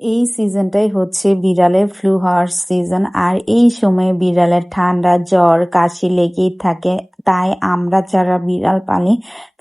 এই সিজনটাই হচ্ছে বিড়ালের ফ্লু হওয়ার সিজন, আর এই সময়ে বিড়ালের ঠান্ডা, জ্বর, কাশি লেগেই থাকে। তাই আমরা যারা বিড়াল পালি,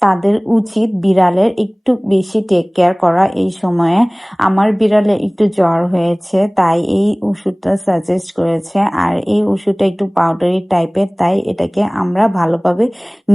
তাদের উচিত বিড়ালের একটু বেশি টেক কেয়ার করা। এই সময়ে আমার বিড়ালে একটু জ্বর হয়েছে, তাই এই ওষুধটা সাজেস্ট করেছে। আর এই ওষুধটা একটু পাউডারি টাইপের তাই এটাকে আমরা ভালোভাবে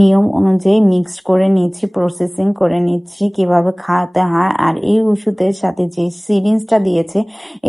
নিয়ম অনুযায়ী মিক্সড করে নিচ্ছি প্রসেসিং করে নিচ্ছি কীভাবে খাওয়াতে হয়। আর এই ওষুধের সাথে যে সিরিঞ্জটা দিয়েছে,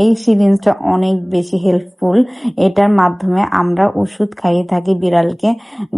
এই সিরিঞ্জটা অনেক বেশি হেল্পফুল এটার মাধ্যমে আমরা ওষুধ খাইয়ে থাকি বিড়ালকে।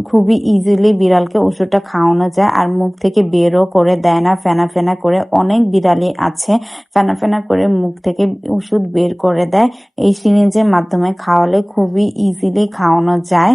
খুবই ইজিলি বিড়ালকে ওষুধটা খাওয়ানো যায় আর মুখ থেকে বেরও করে দেয় না ফেনা ফেনা করে। অনেক বিড়ালই আছে ফেনা ফেনা করে মুখ থেকে ওষুধ বের করে দেয়। এই সিরিঞ্জের মাধ্যমে খাওয়ালে খুবই ইজিলি খাওয়ানো যায়।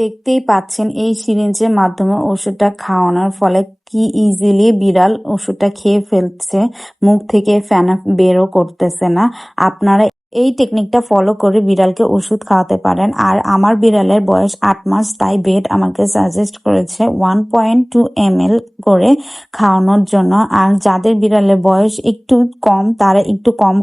দেখতেই পাচ্ছেন এই সিরিঞ্জের মাধ্যমে ওষুধটা খাওয়ানোর ফলে কি ইজিলি বিড়াল ওষুধটা খেয়ে ফেলছে, মুখ থেকে ফেনা বেরও করতেছে না। আপনারা এই টেকনিকটা ফলো করে বিড়ালকে ওষুধ খাওয়াতে পারেন। আর আমার বিড়ালের বয়স আট মাস, তাই বেড আমাকে সাজেস্ট করেছে one point two M L করে খাওয়ানোর জন্য। আর যাদের বিড়ালের বয়স একটু কম, তারা একটু কম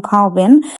খাওয়াবেন।